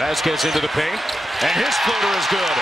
Vasquez into the paint, and his floater is good.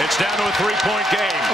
It's down to a three-point game.